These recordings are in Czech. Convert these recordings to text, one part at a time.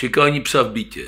Štěkání psa v bytě.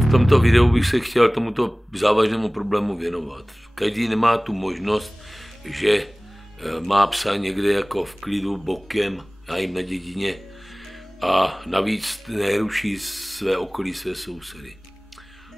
V tomto videu bych se chtěl tomuto závažnému problému věnovat. Každý nemá tu možnost, že eh, má psa někde jako v klidu bokem, já jim na dědině, a navíc neruší své okolí, své sousedy.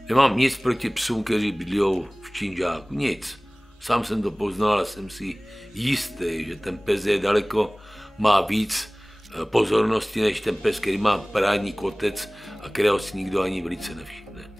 Nemám nic proti psům, kteří bydlí v Činžáku, nic. Sám jsem to poznal a jsem si jistý, že ten pes je daleko, má víc eh, pozornosti než ten pes, který má parádní kotec a kterého si nikdo ani v lice nevšimne.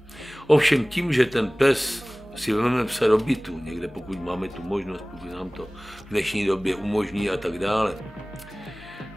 Ovšem tím, že ten pes si vezmeme psa do bytu, někde pokud máme tu možnost, pokud nám to v dnešní době umožní a tak dále,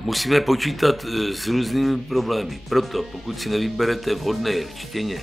musíme počítat eh, s různými problémy. Proto pokud si nevyberete vhodné čtěně,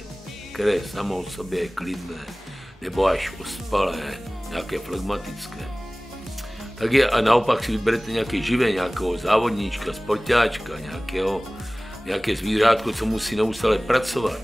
které samo o sobě je klidné, nebo až ospalé, nějaké flegmatické, tak je a naopak si vyberete nějaké živé, nějakého závodníčka, sportáčka, nějakého, nějaké zvířátko, co musí neustále pracovat,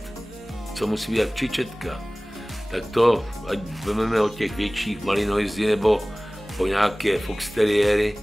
co musí být jak čičetka, tak to, ať vezmeme od těch větších malinoizy nebo po nějaké fox terriéry,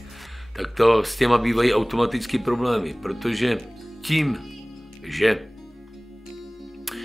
tak to s těma bývají automaticky problémy, protože tím, že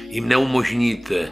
jim neumožníte eh,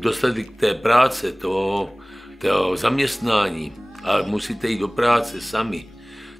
dostat k té práce, toho, toho zaměstnání a musíte jít do práce sami,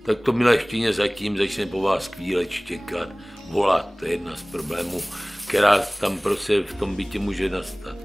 tak to milé štěně zatím začne po vás kvíle štěkat, volat. To je jedna z problémů, která tam prostě v tom bytě může nastat.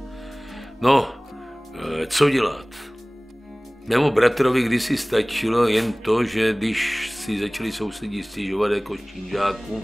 No, eh, co dělat? Mému bratrovi kdysi stačilo jen to, že když si začali sousedí stěžovat jako čínžáku,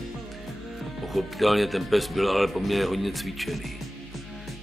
pochopitelně ten pes byl ale poměrně hodně cvičený.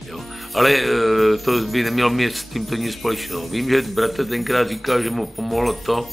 Jo. Ale e, to by nemělo mít s tímto nic společného. Vím, že bratr tenkrát říkal, že mu pomohlo to,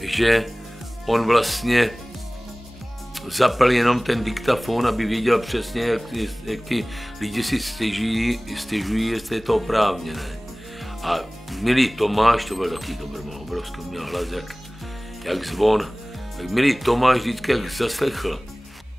že on vlastně zapl jenom ten diktafon, aby věděl přesně, jak, jak ty lidi si stěžují, stěžují, jestli je to oprávněné. A milý Tomáš, to byl taky dobrý, obrovský, měl hlas jak, jak zvon, tak milý Tomáš vždycky jak zaslechl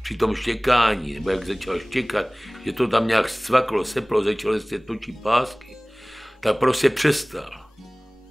při tom štěkání, nebo jak začal štěkat, že to tam nějak scvaklo, seplo, začalo se točí pásky, tak prostě přestal.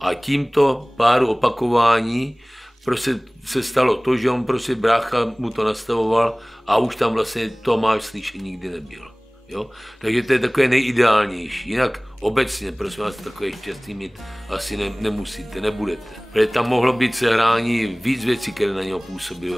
A tímto páru opakování prostě se stalo to, že on prostě brácha mu to nastavoval a už tam vlastně Tomáš slyšet nikdy nebyl. Jo? Takže to je takové nejideálnější. Jinak obecně, prosím vás, takové štěstí mít asi ne, nemusíte, nebudete. Protože tam mohlo být sehrání víc věcí, které na něho působily,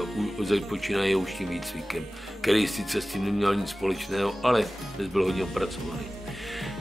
počínají už tím výcvikem, který sice s tím neměl nic společného, ale dnes byl hodně opracovaný.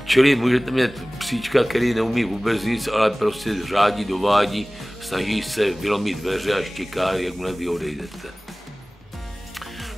Čili můžete mít příčka, který neumí vůbec nic, ale prostě řádí, dovádí, snaží se vylomit dveře a štěká, jak mu vy odejdete.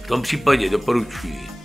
V tom případě doporučuji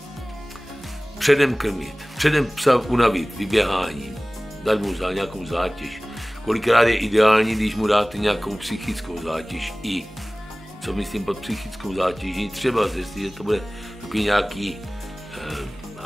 předem krmit, předem psa unavit vyběháním, dát mu za nějakou zátěž. Kolikrát je ideální, když mu dáte nějakou psychickou zátěž i, co myslím pod psychickou zátěží, třeba jestli to bude takový nějaký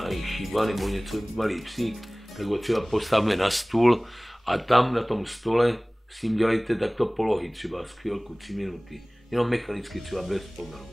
eh, šíba nebo něco malý psík, tak ho třeba postavíme na stůl a tam na tom stole s ním dělejte takto polohy, třeba z chvilku, tři minuty, jenom mechanicky, třeba bez pomalu.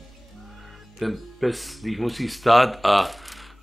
Ten pes, když musí stát a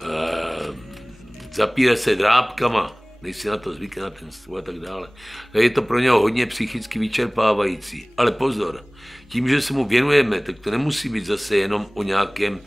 e, zapírat se drápkama, než si na to zvykne na ten stůl a tak dále. Je to pro něho hodně psychicky vyčerpávající. Ale pozor, tím, že se mu věnujeme, tak to nemusí být zase jenom o nějakém,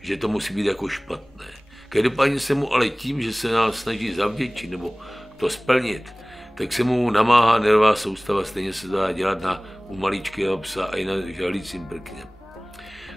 že to musí být jako špatné. Každopádně se mu ale tím, že se nás snaží zavděčit nebo to splnit, tak se mu namáhá nervová soustava, stejně se dá dělat na u maličkého psa a i na žalícím prkně.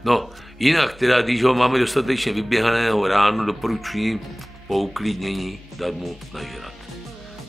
No, jinak teda, když ho máme dostatečně vyběhaného ráno, doporučuji po uklidnění dát mu nažrat.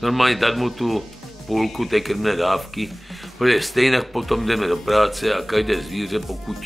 Normálně dát mu tu půlku té krmné dávky, protože stejně potom jdeme do práce a každé zvíře, pokud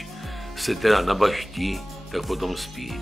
se teda nabaští, tak potom spí.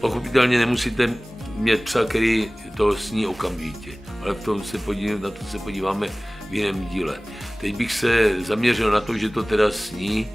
Pochopitelně nemusíte mít psa, který to sní okamžitě, ale v tom se podívám, na to se podíváme v jiném díle. Teď bych se zaměřil na to, že to teda sní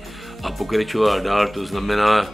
a pokračoval dál, to znamená,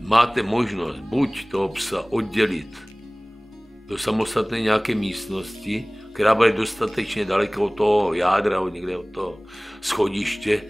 máte možnost buď toho psa oddělit do samostatné nějaké místnosti, která bude dostatečně daleko od toho jádra, od někde od toho schodiště,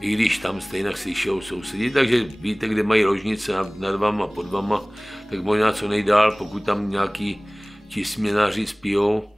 i když tam stejně slyšou sousedí, takže víte, kde mají ložnice nad váma, pod váma, tak možná co nejdál, pokud tam nějaký ti směnáři spijou.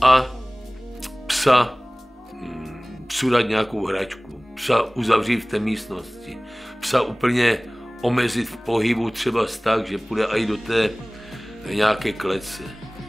A psa dát nějakou hračku, psa uzavřít v té místnosti, psa úplně omezit v pohybu třeba tak, že půjde i do té nějaké klece.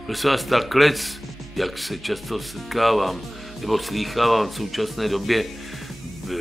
Prosím vás, ta klec, jak se často setkávám, nebo slýchávám v současné době,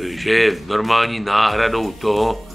že je normální náhradou toho,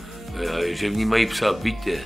že vnímají psa v bytě.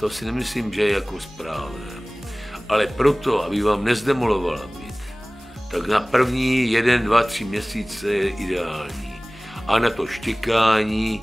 To si nemyslím, že je jako správné. Ale proto, aby vám nezdemolovala tak na první jeden, dva, tři měsíce je ideální. A na to štěkání,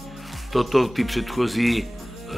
toto ty předchozí eh,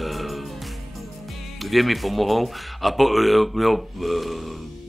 dvě mi pomohou a po, no,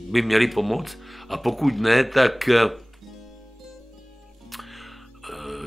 by měli pomoct. A pokud ne, tak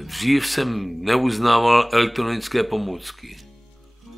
dřív jsem neuznával elektronické pomůcky.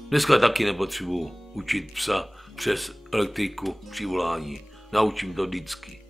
Dneska taky nepotřebuji učit psa přes elektriku při volání. Naučím to vždycky.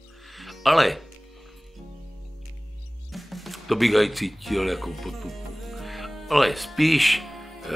Ale to bych aj cítil jako potupu. Ale spíš e,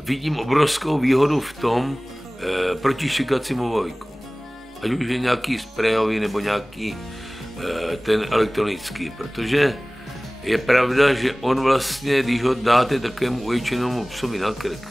vidím obrovskou výhodu v tom e, proti šikacím vojku. Ať už je nějaký sprejový nebo nějaký e, ten elektronický, protože je pravda, že on vlastně, když ho dáte takovému uječenému psovi na krk,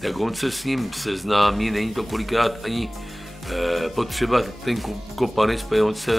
tak on se s ním seznámí, není to kolikrát ani e, potřeba ten kopanec, protože on se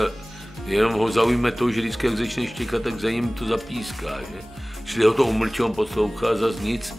jenom ho zaujme to, že vždycky jak začne štěkat, tak za ním to zapíská, že? Čili ho to umlčí, on poslouchá za nic,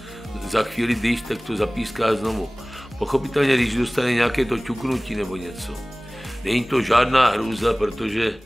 za chvíli když, tak to zapíská znovu. Pochopitelně, když dostane nějaké to ťuknutí nebo něco, není to žádná hrůza, protože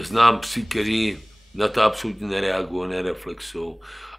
znám psy, kteří na to absolutně nereagují, nereflexují.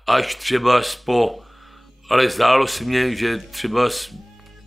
Až třeba po, ale zdálo se mně, že třeba,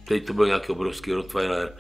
teď to byl nějaký obrovský Rottweiler,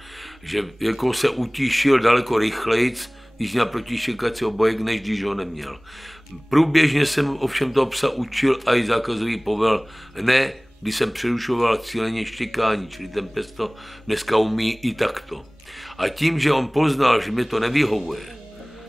že jako se utíšil daleko rychleji, když měl protištěkací obojek, než když ho neměl. Průběžně jsem ovšem toho psa učil a i zákazový povel ne, když jsem přerušoval cíleně štěkání, čili ten pes to dneska umí i takto. A tím, že on poznal, že mi to nevyhovuje,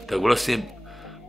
tak vlastně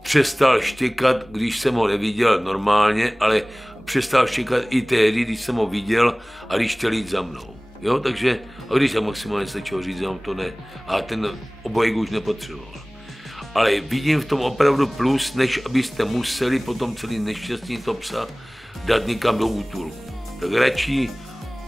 přestal štěkat, když jsem ho neviděl normálně, ale přestal štěkat i tehdy, když jsem ho viděl a když chtěl jít za mnou. Jo, takže, a když jsem maximálně stačil říct, že to ne. A ten obojek už nepotřeboval. Ale vidím v tom opravdu plus, než abyste museli potom celý nešťastný to psa dát někam do útulku. Tak radši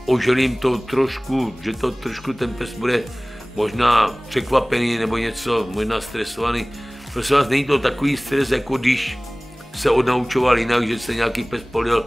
oželím to trošku, že to trošku ten pes bude možná překvapený nebo něco, možná stresovaný, Prosím vás, není to takový stres, jako když se odnaučoval jinak, že se nějaký pes polil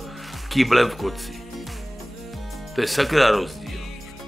kýblem v koci. To je sakra rozdíl.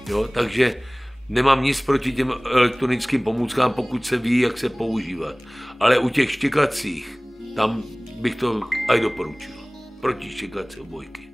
Jo? Takže nemám nic proti těm elektronickým pomůckám, pokud se ví, jak se používat. Ale u těch štěkacích, tam bych to aj doporučil. Proti štěkací obojky.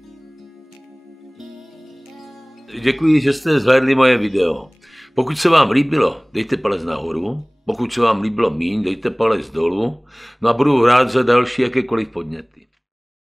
Děkuji, že jste zhlédli moje video. Pokud se vám líbilo, dejte palec nahoru. Pokud se vám líbilo míň, dejte palec dolů. No a budu rád za další jakékoliv podněty.